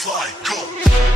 Fly, go.